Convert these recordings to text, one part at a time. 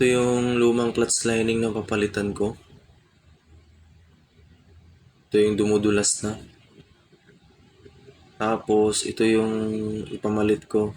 Ito yung lumang clutch lining na papalitan ko. Ito yung dumudulas na. Tapos, ito yung ipamalit ko.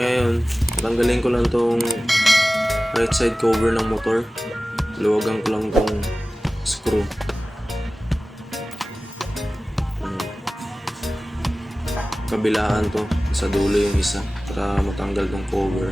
Ngayon, tanggalin ko lang tong right side cover ng motor. Luwagan ko lang tong screw. Kabilaan to. Sa dulo yung isa. Para matanggal tong cover.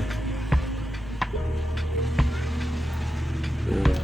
Ayan.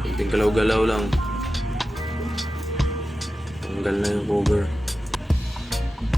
Kunting galaw-galaw lang. Tanggal na yung cover.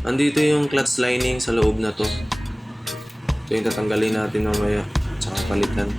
Andito yung clutch lining sa loob na to. Ito yung tatanggalin natin mamaya. Tsaka palitan.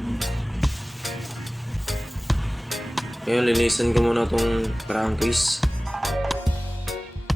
Ngayon, linisan ko muna tong crankcase.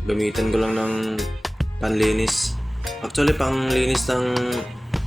Gamitan ko lang ng panlinis. Actually, panglinis ng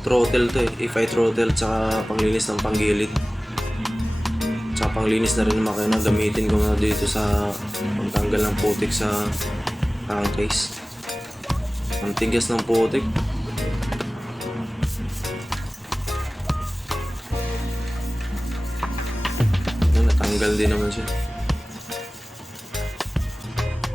throttle to eh. If I throttle, tsaka panglinis ng panggilid. Tsaka panglinis na rin ng makina. Gamitin ko na dito sa pagtanggal ng putik sa crankcase. Ang tigas ng putik. Ayan, natanggal din naman siya.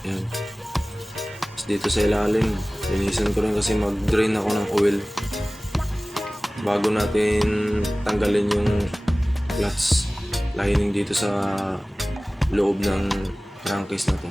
Ayan. Tapos dito sa ilalim, linisan ko rin kasi mag-drain ako ng oil. Bago natin tanggalin yung clutch lining dito sa loob ng crankcase na to.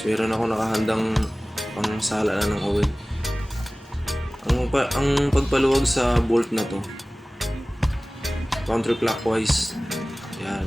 So, meron ako nakahandang pangsala na ng oil. Ang, pa, ang pagpaluwag sa bolt na to, counterclockwise. Yan.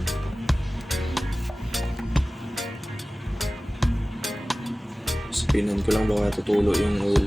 Spinan ko lang baka tutulo yung oil.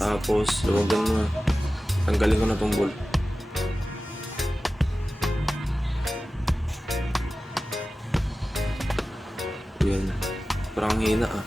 Tapos, luwagan mo na. Tanggalin ko na tong bolt. Yun. Parang hina ah.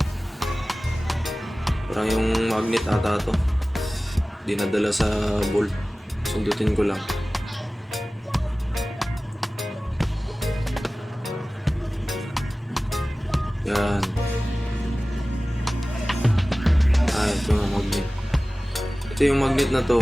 Parang yung magnet ata to. Dinadala sa bolt. Sundutin ko lang. Yan. Ah, ito nga magnet. Ito yung magnet na to.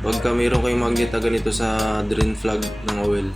Pagka mayroon kayong magnet na ganito sa drain flag ng oil,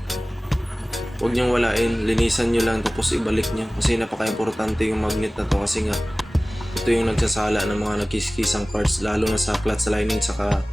huwag niyong walain, linisan niyo lang tapos ibalik niyo kasi napaka-importante yung magnet na to kasi nga ito yung nagsasala ng mga nagkiskisang parts lalo na sa clutch lining saka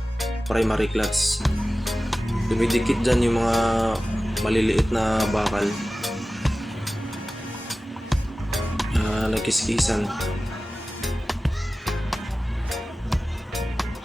primary clutch. Dumidikit dyan yung mga maliliit na bakal na nagkiskisan.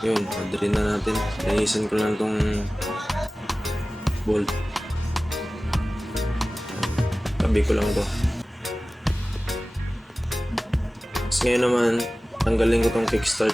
Yun, adrin na natin. Linisan ko lang tong bolt. Tabi ko lang to. Ngayon naman, tanggalin ko tong kickstart.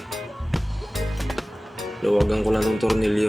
Luwagan ko lang tong tornilyo.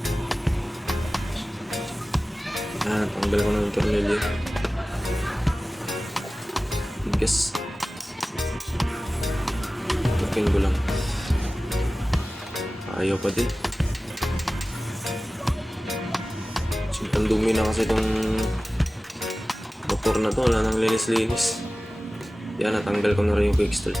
Yan, natanggal ko na rin yung kickstart.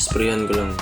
Sprayan ko lang.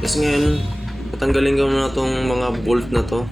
Tapos ngayon, patanggalin ko na tong mga bolt na to.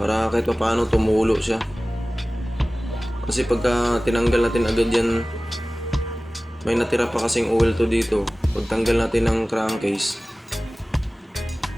Para kahit pa paano tumulo siya. Kasi pagka tinanggal natin agad yan, may natira pa kasing oil to dito. Pag tanggal natin ng crankcase,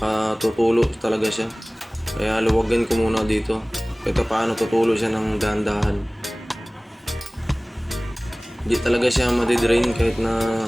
ah tutulo talaga siya. Kaya luwagan ko muna dito. Pa paano tutulo siya ng dahan-dahan. Hindi talaga siya madidrain kahit na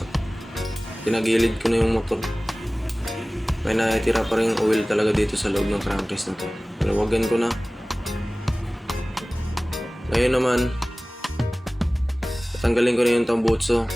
tinagilid ko na yung motor. May natira pa rin oil talaga dito sa loob ng crankcase na to. Luwagan ko na. Ngayon naman, tatanggalin ko na yung tambutso.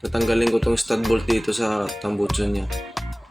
tatanggalin ko tong stud bolt dito sa tambutso niya.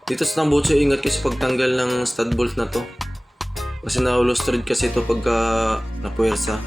Dito sa tambutso, ingat kasi pagtanggal ng stud bolt na to. Kasi na-lustrad kasi ito pagka napuwersa.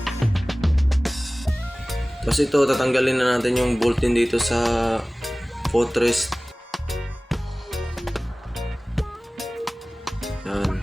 Tapos ito, tatanggalin na natin yung bolt din dito sa footrest. Yan.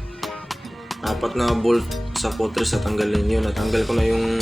Apat na bolt sa footrest tatanggalin yun. Natanggal ko na yung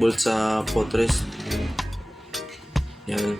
bolt sa footrest. Yan.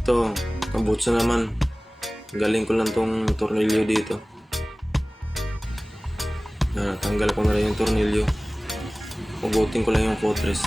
Ito, tambutso naman. Galing ko lang tong tornilyo dito. Yan, natanggal ko na rin yung tornilyo. Pugutin ko lang yung footrest.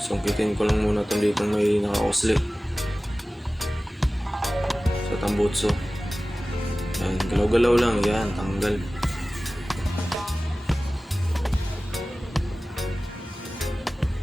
Sungkitin ko lang muna itong dito may naka-osle. Sa tambutso. Yan, galaw-galaw lang. Yan, tanggal.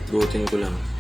Gutin ko lang.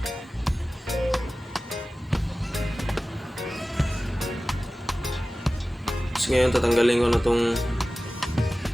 Tapos ngayon tatanggalin ko na tong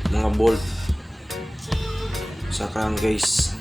mga bolt sa crankcase.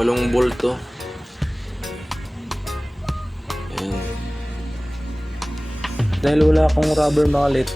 Walong bolt to. Ayan. Dahil wala akong rubber mallet,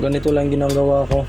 ganito lang ginagawa ko.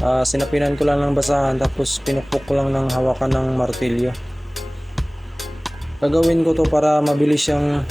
Ah, sinapinan ko lang ng basahan tapos pinukpok ko lang ng hawakan ng martilyo. Gagawin ko to para mabilis siyang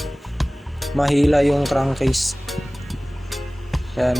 mahila yung crankcase. Yan.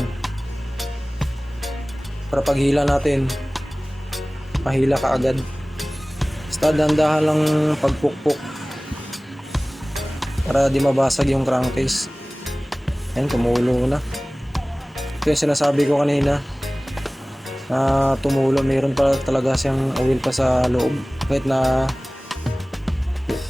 Para paghila natin, mahila ka agad. Basta dandahan lang pagpukpok para di mabasag yung crankcase. Yan, tumulo na. Ito yung sinasabi ko kanina na tumulo. Mayroon pa talaga siyang oil pa sa loob. Kahit na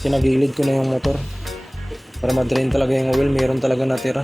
pinagilid ko na yung motor. Para madrain talaga yung oil, mayroon talaga natira.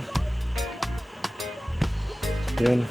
Yun.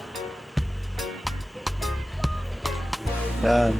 Yan.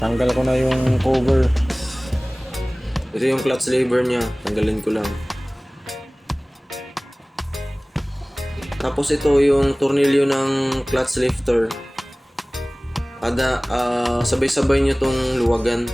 Tanggal ko na yung cover. Ito yung clutch lever niya. Tanggalin ko lang. Tapos ito yung tornilyo ng clutch lifter. Ada, ah, sabay-sabay nyo tong luwagan.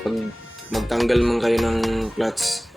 Pag magtanggal man kayo ng clutch.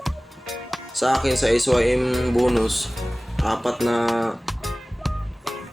Sa akin, sa SYM bonus, apat na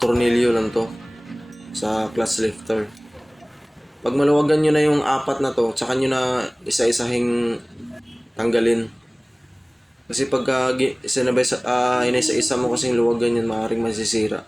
tornilyo lang to sa clutch lifter. Pag maluwagan nyo na yung apat na to, tsaka nyo na isa-isahing tanggalin. Kasi pagka gi- sinabay sa uh, inisa-isa mo kasing luwagan yan, maaaring masisira.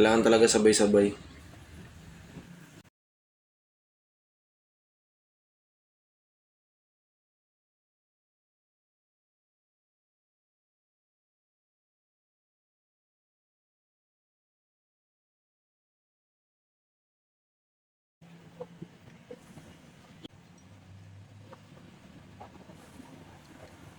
Kailangan talaga sabay-sabay.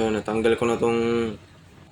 Yun, natanggal ko na tong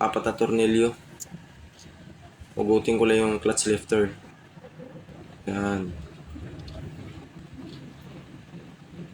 apat na tornilyo. Ugutin ko lang yung clutch lifter. Yan.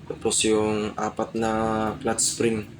Tapos yung apat na clutch spring.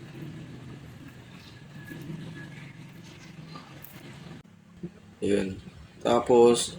Yun. Tapos,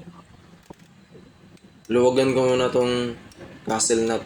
luwagan ko muna tong castle nut.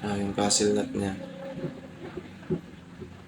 Ah, yung castle nut niya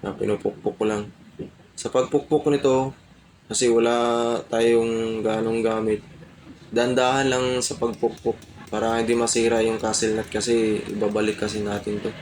na pinupukpok ko lang. Sa pagpukpok nito, kasi wala tayong ganong gamit, dandahan lang sa pagpukpok para hindi masira yung castle nut kasi ibabalik kasi natin to.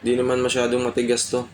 Di naman masyadong matigas to.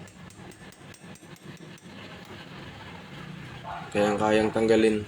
Kayang kayang tanggalin.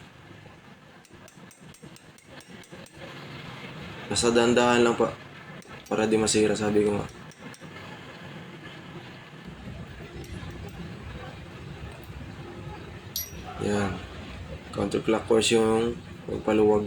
Basta dandahan lang pa para di masira sabi ko nga. Yan. Counterclockwise yung pagpaluwag.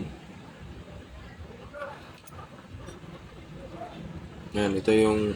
Yan, ito yung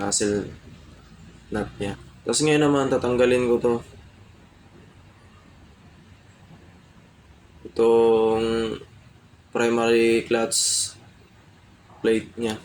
castle nut niya. Tapos ngayon naman, tatanggalin ko to. Itong primary clutch plate niya.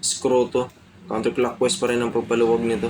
Screw to. Counterclockwise pa rin ang pagpaluwag nito.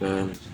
Yan.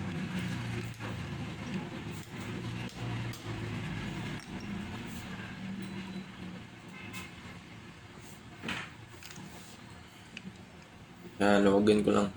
Yan, luwagin ko lang.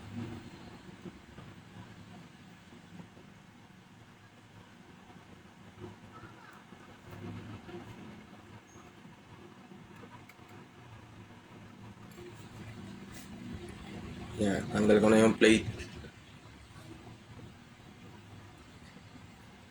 Yan, tanggal ko na yung plate.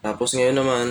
Tapos ngayon naman,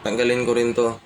tanggalin ko rin to.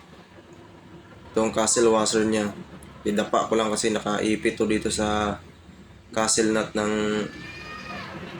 Itong castle washer niya. Didapa ko lang kasi nakaipit to dito sa castle nut ng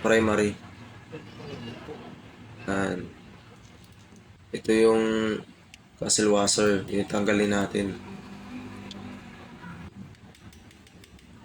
primary. Yan. Ito yung castle washer. Itanggalin natin.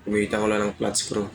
Kumita ko lang ng flat screw.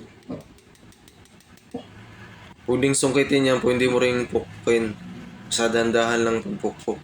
Pwedeng sungkitin yan, pwede mo rin pukin. Sa dandahan lang pagpukpuk.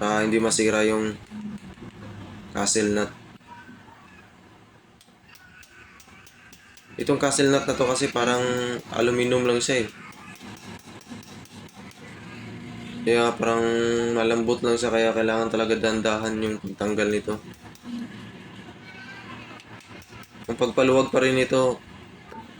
Para hindi masira yung castle nut. Itong castle nut na to kasi parang aluminum lang siya eh. Kaya parang malambot lang siya kaya kailangan talaga dandahan yung pagtanggal nito. Ang pagpaluwag pa rin ito,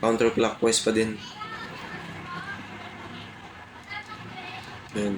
counterclockwise pa din. Yan.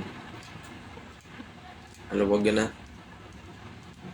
Maluwag yan na.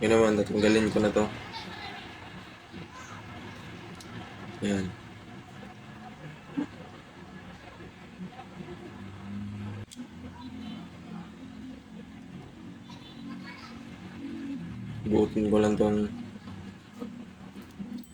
Yun naman, tatanggalin ko na to. Yan. Buutin ko lang tong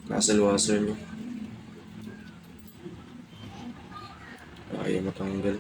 Castle washer niya. Ayaw matanggal.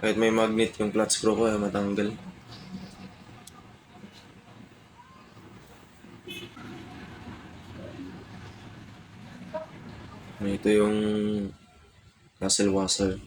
Kahit may magnet yung flat screw ko, ayaw matanggal. Ito yung castle washer.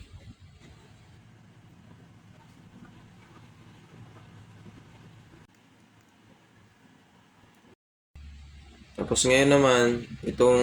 Tapos ngayon naman, itong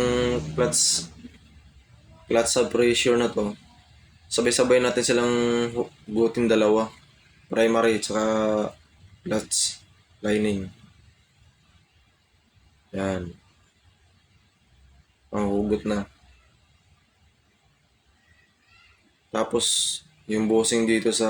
clutch clutch sub pressure na to, sabay-sabay natin silang gutin dalawa. Primary tsaka clutch lining. Yan. Panghugot na. Tapos, yung bossing dito sa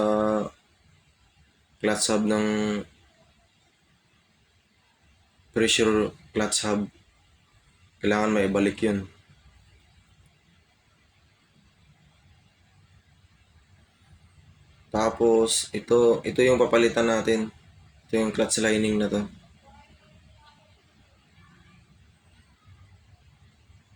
clutch hub ng pressure clutch hub kailangan may balik yun. Tapos, ito, ito yung papalitan natin. Ito yung clutch lining na to.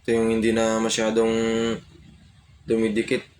Ito yung hindi na masyadong dumidikit.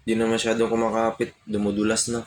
Hindi na masyadong kumakapit, dumudulas na.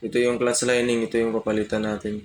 Ito yung clutch lining, ito yung papalitan natin.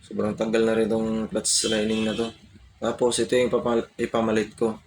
Sobrang tagal na rin itong clutch lining na to. Tapos ito yung ipamalit ko.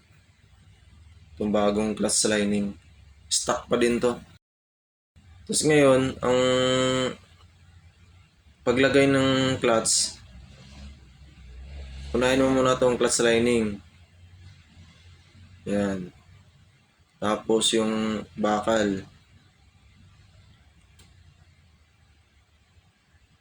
Itong bagong clutch lining. Stock pa din to. Tapos ngayon, ang paglagay ng clutch, unahin mo muna itong clutch lining. Yan. Tapos yung bakal.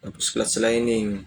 Tapos clutch lining.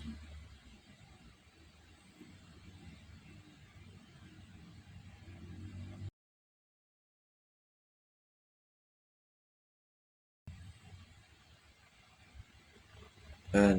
Yan.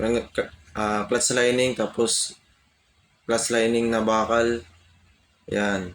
Parang, ah, clutch lining tapos clutch lining na bakal. Yan.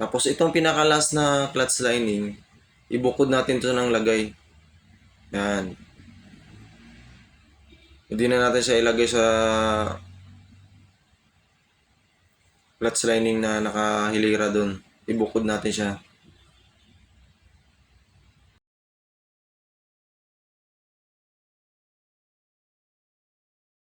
Tapos itong pinaka-last na clutch lining, ibukod natin to ng lagay. Yan. Hindi na natin siya ilagay sa clutch lining na nakahilira doon. Ibukod natin siya.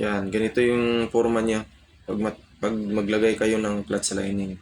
Yan, ganito yung forma niya pag, mat- pag maglagay kayo ng clutch lining.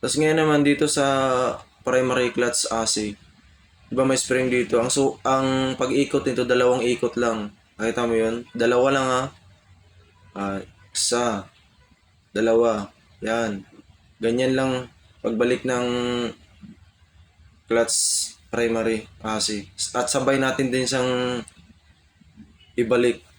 Tapos ngayon naman dito sa primary clutch AC, di ba may spring dito? Ang, so, ang pag-ikot nito, dalawang ikot lang. Nakita mo yun? Dalawa lang ha. Ah, isa, dalawa, yan. Ganyan lang pagbalik ng clutch primary AC. At sabay natin din siyang ibalik.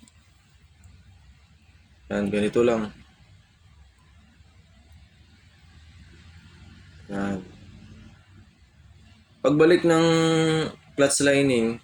Yan, ganito lang. Yan. Pagbalik ng clutch lining,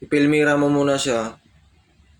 ipilmira mo muna siya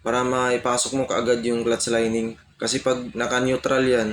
para maipasok mo kaagad yung clutch lining. Kasi pag naka-neutral yan,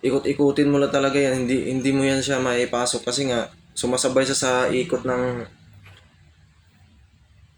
ikot-ikutin mo lang talaga yan. Hindi, hindi mo yan siya maipasok kasi nga sumasabay siya sa ikot ng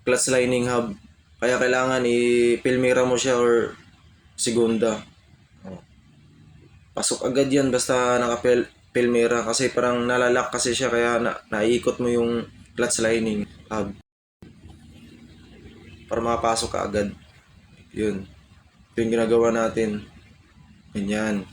clutch lining hub. Kaya kailangan i-pilmira mo siya or segunda. Oh. Pasok agad yan basta naka-pilmira kasi parang nalalak kasi siya kaya na naiikot mo yung clutch lining hub. Para makapasok ka agad. Yun. Ito yung ginagawa natin. Ganyan.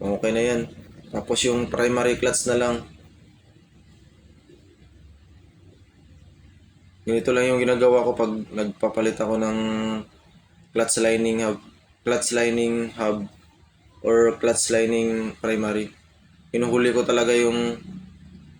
Okay na yan. Tapos yung primary clutch na lang. Ganito lang yung ginagawa ko pag nagpapalit ako ng clutch lining hub, clutch lining hub or clutch lining primary. Hinuhuli ko talaga yung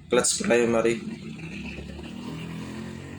clutch primary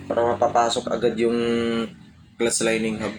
para mapapasok agad yung clutch lining hub.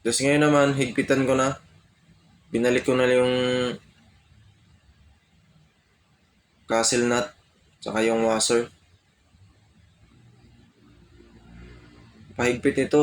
Tapos ngayon naman, higpitan ko na. Binalik ko na yung castle nut, tsaka yung washer. Pahigpit nito,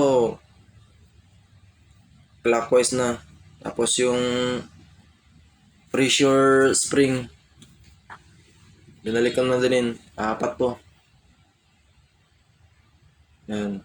clockwise na. Tapos yung pressure spring, binalikan na din. Apat po. Yan.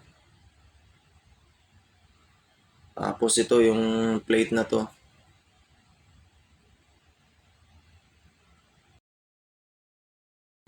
Tapos ito yung plate na to.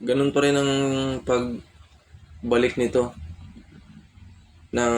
Ganun pa rin ang pagbalik nito ng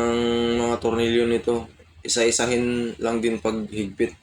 mga tornilyo nito. Isa-isahin lang din paghigpit.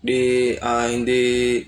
Di ah, hindi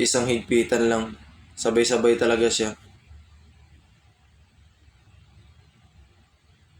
isang higpitan lang. Sabay-sabay talaga siya.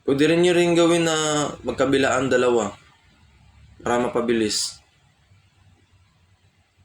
Pwede rin nyo rin gawin na magkabilaan dalawa para mapabilis.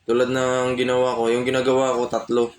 Tulad ng ginawa ko, yung ginagawa ko tatlo.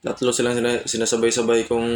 Tatlo silang sina- sinasabay-sabay kong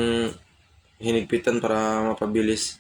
hinigpitan para mapabilis.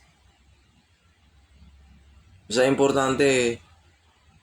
Basta importante,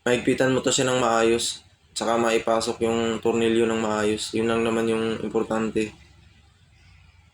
mahigpitan mo to siya ng maayos. Tsaka maipasok yung tornilyo ng maayos. Yun lang naman yung importante.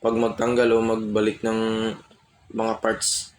Pag magtanggal o magbalik ng mga parts.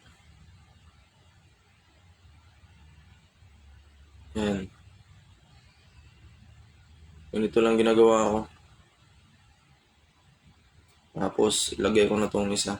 Yan. Ganito lang ginagawa ko. Tapos, ilagay ko na tong isa.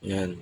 Yan.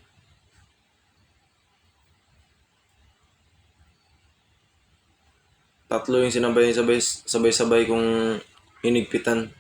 Tatlo yung sinabay sabay sabay-sabay kong hinigpitan.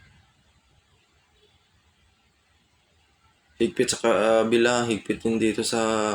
Higpit sa kabila, higpit din dito sa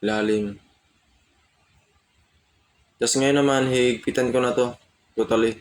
lalim. Tapos ngayon naman, higpitan ko na to. Totally.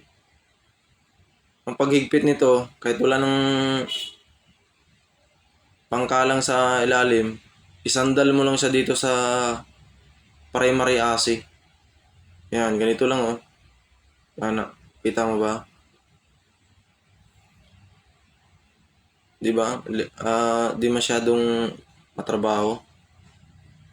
Ang paghigpit nito, kahit wala nang pangkalang sa ilalim, isandal mo lang siya dito sa primary AC. Yan, ganito lang oh. Ano, kita mo ba? Di ba? Ah, di masyadong matrabaho.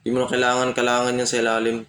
Di mo na kailangan kailangan yan sa ilalim.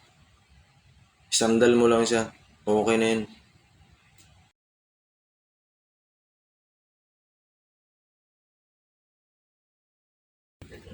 Isandal mo lang siya. Okay na yun.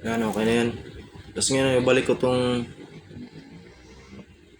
Yan, okay na yan. Tapos ngayon, ibalik ko tong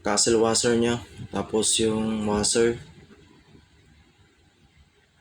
castle washer niya. Tapos yung washer.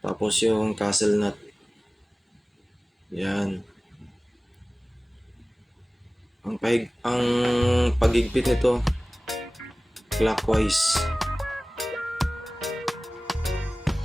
Tapos yung castle nut. Yan. Ang pahig ang pagigpit nito clockwise.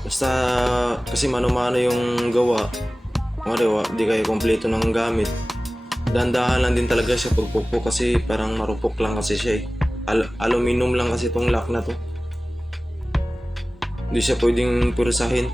Basta kasi mano-mano yung gawa. Mariwa, di kayo kompleto ng gamit. Dandahan lang din talaga siya pagpukpok kasi parang marupok lang kasi siya eh. Al- aluminum lang kasi tong lock na to. Hindi siya pwedeng pursahin.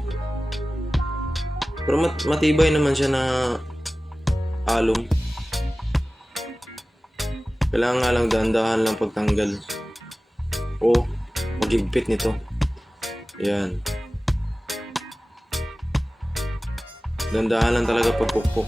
Pero mat- matibay naman siya na alum. Kailangan nga lang dahan-dahan lang pagtanggal. O magigpit nito. Yan. Dandahan lang talaga pagpukpok.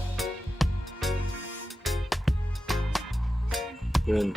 Yun.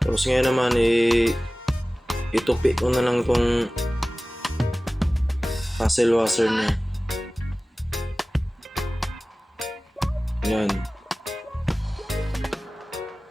Tapos ngayon naman, eh, itupi ko na lang tong puzzle washer niya. Yan.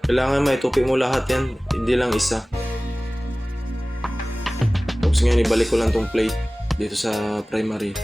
Kailangan maitupi mo lahat yan, hindi lang isa. Tapos ngayon, ibalik ko lang tong plate dito sa primary.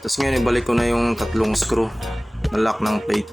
Tapos ngayon, ibalik ko na yung tatlong screw na lock ng plate.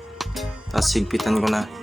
Tapos higpitan ko na.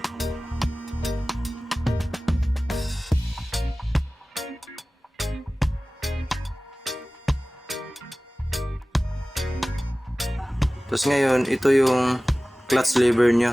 Tapos ngayon, ito yung clutch lever niya.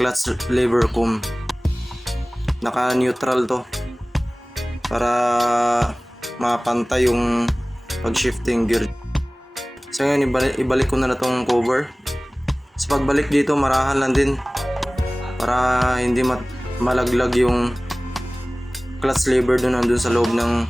Clutch lever comb. Naka-neutral to. Para mapantay yung pag-shifting gear. So ngayon, ibalik, ibalik ko na na tong cover. Sa pagbalik dito, marahan lang din. Para hindi mat- malaglag yung clutch lever doon nandun sa loob ng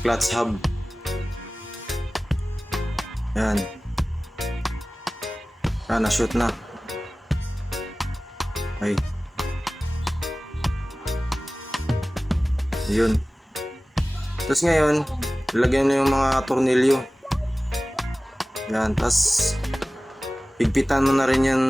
clutch hub. Yan. Ah, na-shoot na. Ay. Yun. Tapos ngayon, ilagay na yung mga tornilyo. Yan, tapos higpitan mo na rin yan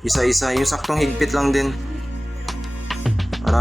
isa-isa. Yung saktong higpit lang din. Para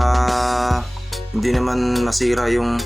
hindi naman masira yung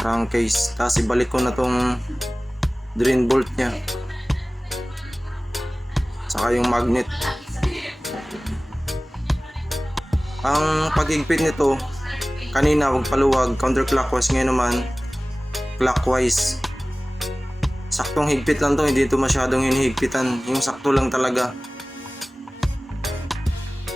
crankcase. Tapos ibalik ko na tong drain bolt niya. Saka yung magnet. Ang pagigpit nito, kanina wag paluwag, counterclockwise ngayon naman, clockwise. Saktong higpit lang to, hindi ito masyadong hinihigpitan. Yung sakto lang talaga.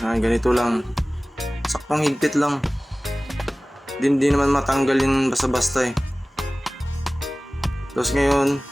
Ah, ganito lang. Saktong higpit lang. Hindi, hindi naman matanggal yun basta-basta eh. Tapos ngayon,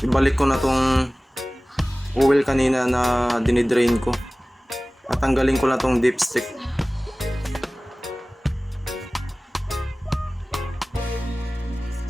ibalik ko na tong oil kanina na dinidrain ko. Tatanggalin ko na tong dipstick.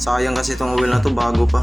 Sayang kasi tong oil na to bago pa.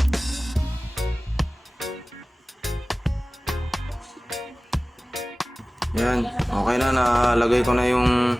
Yan, okay na nalagay ko na yung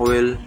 oil.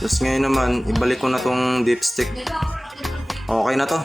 Tapos ngayon naman, ibalik ko na tong dipstick. Okay na to.